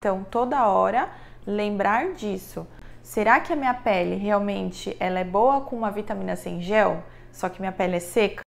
Então, toda hora lembrar disso. Será que a minha pele realmente ela é boa com uma vitamina C em gel, só que minha pele é seca?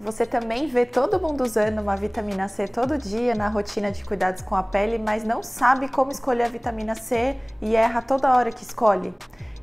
Você também vê todo mundo usando uma vitamina C todo dia na rotina de cuidados com a pele, mas não sabe como escolher a vitamina C e erra toda hora que escolhe?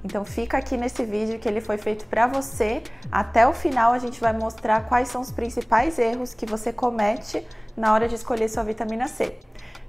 Então fica aqui nesse vídeo que ele foi feito para você. Até o final a gente vai mostrar quais são os principais erros que você comete na hora de escolher sua vitamina C.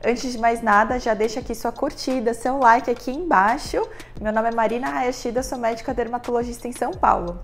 Antes de mais nada, já deixa aqui sua curtida, seu like aqui embaixo. Meu nome é Marina Hayashida, sou médica dermatologista em São Paulo.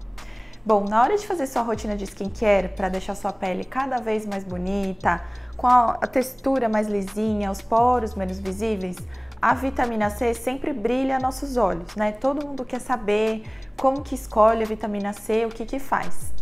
Bom, na hora de fazer sua rotina de skincare para deixar sua pele cada vez mais bonita, com a textura mais lisinha, os poros menos visíveis, a vitamina C sempre brilha nossos olhos, né? Todo mundo quer saber como que escolhe a vitamina C, o que que faz.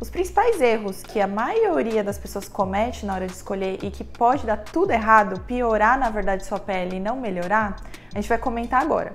Os principais erros que a maioria das pessoas comete na hora de escolher e que pode dar tudo errado, piorar na verdade sua pele e não melhorar, a gente vai comentar agora.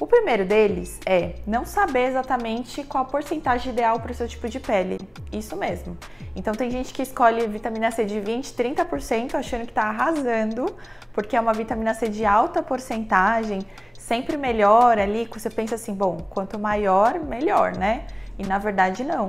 O primeiro deles é não saber exatamente qual a porcentagem ideal para o seu tipo de pele. Isso mesmo. Então tem gente que escolhe vitamina C de 20, 30% achando que está arrasando, porque é uma vitamina C de alta porcentagem, sempre melhor ali, você pensa assim, bom, quanto maior, melhor, né? E na verdade não.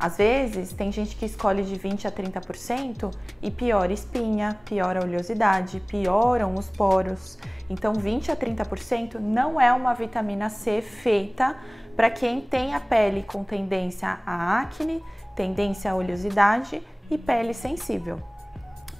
Às vezes tem gente que escolhe de 20 a 30% e piora espinha, piora a oleosidade, pioram os poros. Então 20 a 30% não é uma vitamina C feita para quem tem a pele com tendência a acne, tendência à oleosidade e pele sensível.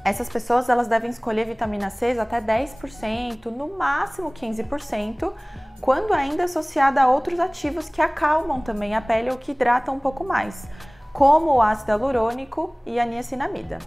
Essas pessoas elas devem escolher vitamina C até 10%, no máximo 15%, quando ainda associada a outros ativos que acalmam também a pele ou que hidratam um pouco mais, como o ácido hialurônico e a niacinamida.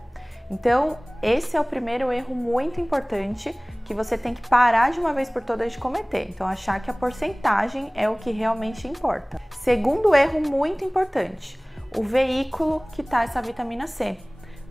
Então, esse é o primeiro erro muito importante que você tem que parar de uma vez por todas de cometer. Então, achar que a porcentagem é o que realmente importa. Segundo erro muito importante, o veículo que está essa vitamina C.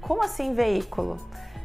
Como assim veículo?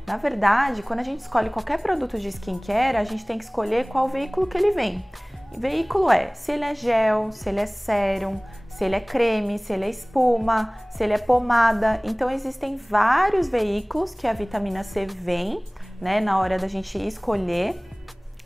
Na verdade, quando a gente escolhe qualquer produto de skincare, a gente tem que escolher qual veículo que ele vem. Veículo é se ele é gel, se ele é sérum, se ele é creme, se ele é espuma, se ele é pomada. Então existem vários veículos que a vitamina C vem, né, na hora da gente escolher.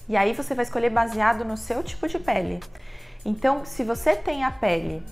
E aí você vai escolher baseado no seu tipo de pele. Então, se você tem a pele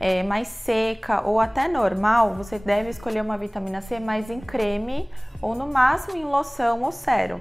é, mais seca ou até normal, você deve escolher uma vitamina C mais em creme ou no máximo em loção ou sérum.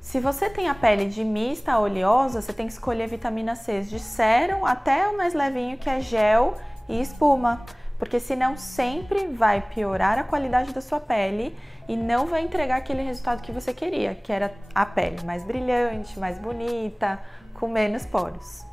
Se você tem a pele de mista a oleosa, você tem que escolher vitamina C de sérum até o mais levinho que é gel e espuma, porque senão sempre vai piorar a qualidade da sua pele e não vai entregar aquele resultado que você queria, que era a pele mais brilhante, mais bonita, com menos poros.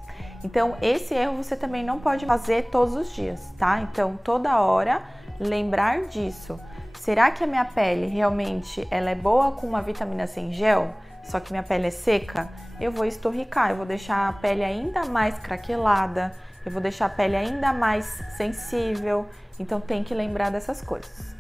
Então, esse erro você também não pode fazer todos os dias, tá? Então, toda hora lembrar disso. Será que a minha pele realmente ela é boa com uma vitamina C em gel? Só que minha pele é seca? Eu vou esturricar, eu vou deixar a pele ainda mais craquelada, eu vou deixar a pele ainda mais sensível. Então tem que lembrar dessas coisas.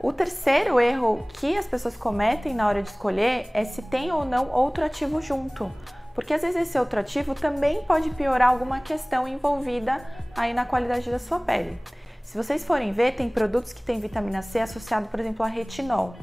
O terceiro erro que as pessoas cometem na hora de escolher é se tem ou não outro ativo junto porque às vezes esse outro ativo também pode piorar alguma questão envolvida aí na qualidade da sua pele. Se vocês forem ver, tem produtos que têm vitamina C associado, por exemplo, a retinol.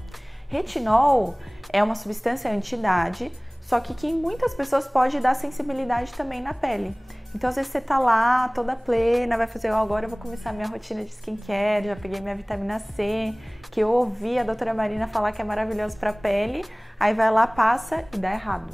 Retinol é uma substância anti-idade, só que que em muitas pessoas pode dar sensibilidade também na pele. Então, às vezes você tá lá toda plena, vai fazer, oh, agora eu vou começar minha rotina de skincare, já peguei minha vitamina C, que eu ouvi a doutora Marina falar que é maravilhoso para a pele, aí vai lá, passa e dá errado.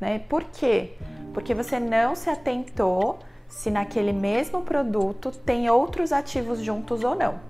Né? Por quê? Porque você não se atentou se naquele mesmo produto tem outros ativos juntos ou não.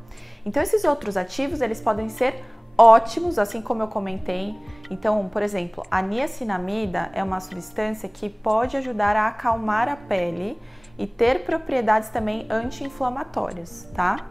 Então esses outros ativos, eles podem ser ótimos, assim como eu comentei. Então, por exemplo, a niacinamida é uma substância que pode ajudar a acalmar a pele e ter propriedades também anti-inflamatórias, tá?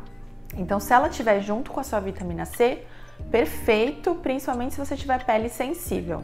Então, se ela tiver junto com a sua vitamina C, perfeito, principalmente se você tiver pele sensível.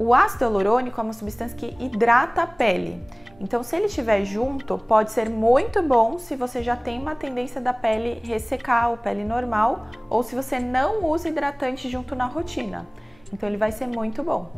O ácido hialurônico é uma substância que hidrata a pele. Então, se ele estiver junto, pode ser muito bom se você já tem uma tendência da pele ressecar ou pele normal, ou se você não usa hidratante junto na rotina. Então, ele vai ser muito bom.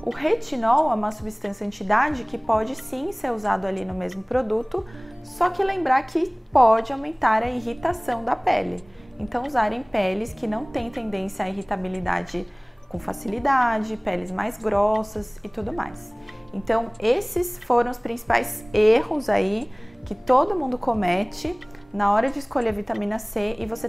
O retinol é uma substância antidade que pode sim ser usado ali no mesmo produto, só que lembrar que pode aumentar a irritação da pele. Então, usarem peles que não têm tendência à irritabilidade com facilidade, peles mais grossas e tudo mais. Então, esses foram os principais erros aí que todo mundo comete na hora de escolher a vitamina C e você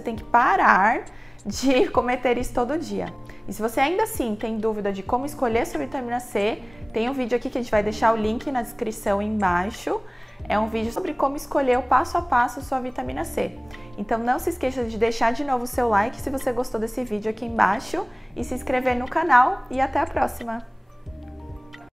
tem que parar de cometer isso todo dia. E se você ainda assim tem dúvida de como escolher sua vitamina C, tem um vídeo aqui que a gente vai deixar o link na descrição embaixo. É um vídeo sobre como escolher o passo a passo sua vitamina C. Então não se esqueça de deixar de novo o seu like se você gostou desse vídeo aqui embaixo e se inscrever no canal e até a próxima!